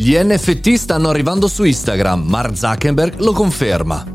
Gli NFT stanno arrivando su Instagram, Mark Zuckerberg lo conferma.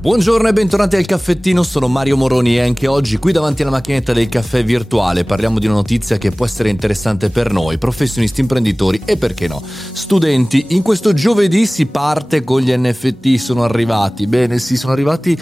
Buongiorno e bentornati al caffettino, sono Mario Moroni e anche oggi qui davanti alla macchinetta del caffè virtuale parliamo di una notizia che può essere interessante per noi, professionisti, imprenditori e perché no, studenti. In questo giovedì si parte con gli NFT, sono arrivati, bene sì, sono arrivati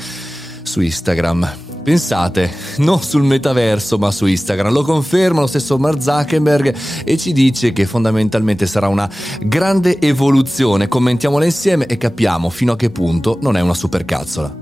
su Instagram. Pensate, non sul metaverso ma su Instagram, lo conferma lo stesso Mark Zuckerberg e ci dice che fondamentalmente sarà una grande evoluzione, commentiamola insieme e capiamo fino a che punto non è una supercazzola.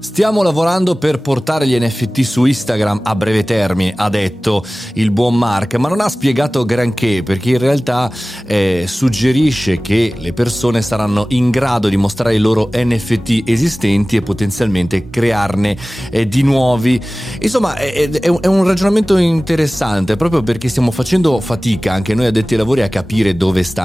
Stiamo lavorando per portare gli NFT su Instagram a breve termine, ha detto il buon Mark, ma non ha spiegato granché perché in realtà eh, suggerisce che le persone saranno in grado di mostrare i loro NFT esistenti e potenzialmente crearne eh, di nuovi. Insomma, è, è, un ragionamento interessante proprio perché stiamo facendo fatica anche noi addetti ai lavori a capire dove sta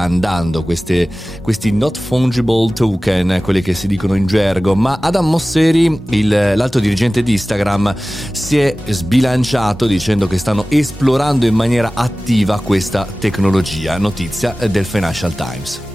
andando queste, questi not fungible token, quelli che si dicono in gergo, ma Adam Mosseri il, l'alto dirigente di Instagram si è sbilanciato dicendo che stanno esplorando in maniera attiva questa tecnologia, notizia del Financial Times.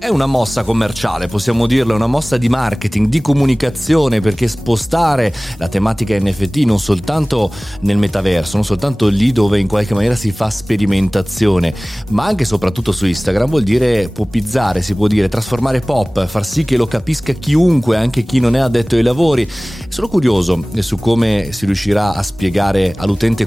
È una mossa commerciale, possiamo dirlo, è una mossa di marketing, di comunicazione, perché spostare la tematica NFT non soltanto nel metaverso, non soltanto lì dove in qualche maniera si fa sperimentazione, ma anche e soprattutto su Instagram vuol dire popizzare, si può dire, trasformare pop, far sì che lo capisca chiunque, anche chi non è addetto ai lavori. Sono curioso su come si riuscirà a spiegare all'utente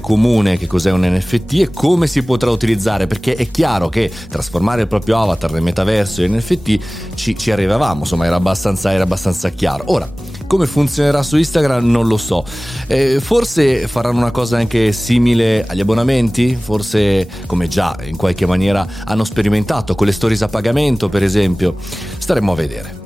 comune che cos'è un NFT e come si potrà utilizzare, perché è chiaro che trasformare il proprio avatar nel metaverso in NFT NFT ci, ci arrivavamo, insomma era abbastanza, era abbastanza chiaro. Ora, come funzionerà su Instagram non lo so. Eh, forse faranno una cosa anche simile agli abbonamenti, forse come già in qualche maniera hanno sperimentato con le stories a pagamento per esempio. Staremo a vedere.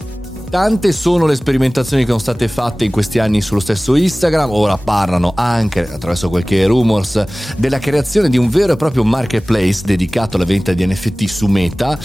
Tante sono le sperimentazioni che sono state fatte in questi anni sullo stesso Instagram, ora parlano anche attraverso qualche rumors della creazione di un vero e proprio marketplace dedicato alla vendita di NFT su Meta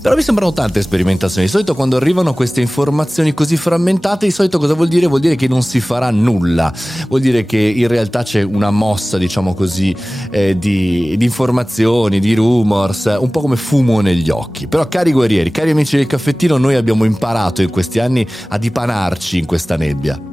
però mi sembrano tante sperimentazioni. Di solito quando arrivano queste informazioni così frammentate, di solito cosa vuol dire? Vuol dire che non si farà nulla. Vuol dire che in realtà c'è una mossa, diciamo così, eh, di, di informazioni, di rumors, un po' come fumo negli occhi. Però cari guerrieri, cari amici del caffettino, noi abbiamo imparato in questi anni a dipanarci in questa nebbia.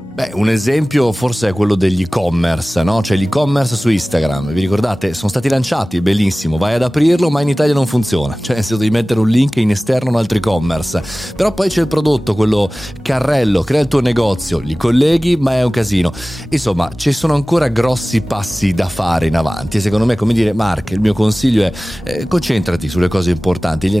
Beh, un esempio forse è quello degli e-commerce, no? Cioè l'e-commerce su Instagram, vi ricordate? Sono stati lanciati, bellissimo, vai ad aprirlo, ma in Italia non funziona. Cioè, senso di mettere un link in esterno un altro e-commerce. Però poi c'è il prodotto, quello carrello, crea il tuo negozio, li colleghi, ma è un casino. Insomma, ci sono ancora grossi passi da fare in avanti. E secondo me, come dire, Mark, il mio consiglio è eh, concentrati sulle cose importanti, gli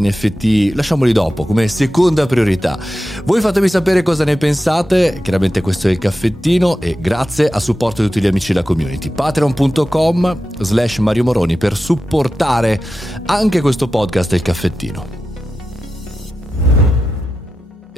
NFT lasciamoli dopo, come seconda priorità. Voi fatemi sapere cosa ne pensate, chiaramente questo è il caffettino e grazie a supporto di tutti gli amici della community. Patreon.com slash Mario Moroni per supportare anche questo podcast e il caffettino.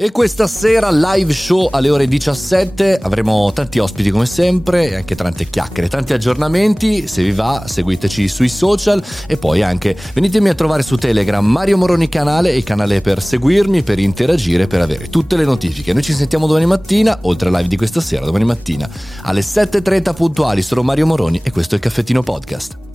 E questa sera live show alle ore 17 avremo tanti ospiti come sempre e anche tante chiacchiere, tanti aggiornamenti. Se vi va, seguiteci sui social e poi anche venitemi a trovare su Telegram Mario Moroni canale, il canale per seguirmi, per interagire, per avere tutte le notifiche. Noi ci sentiamo domani mattina, oltre al live di questa sera, domani mattina alle 7:30 puntuali. Sono Mario Moroni e questo è il Caffettino Podcast.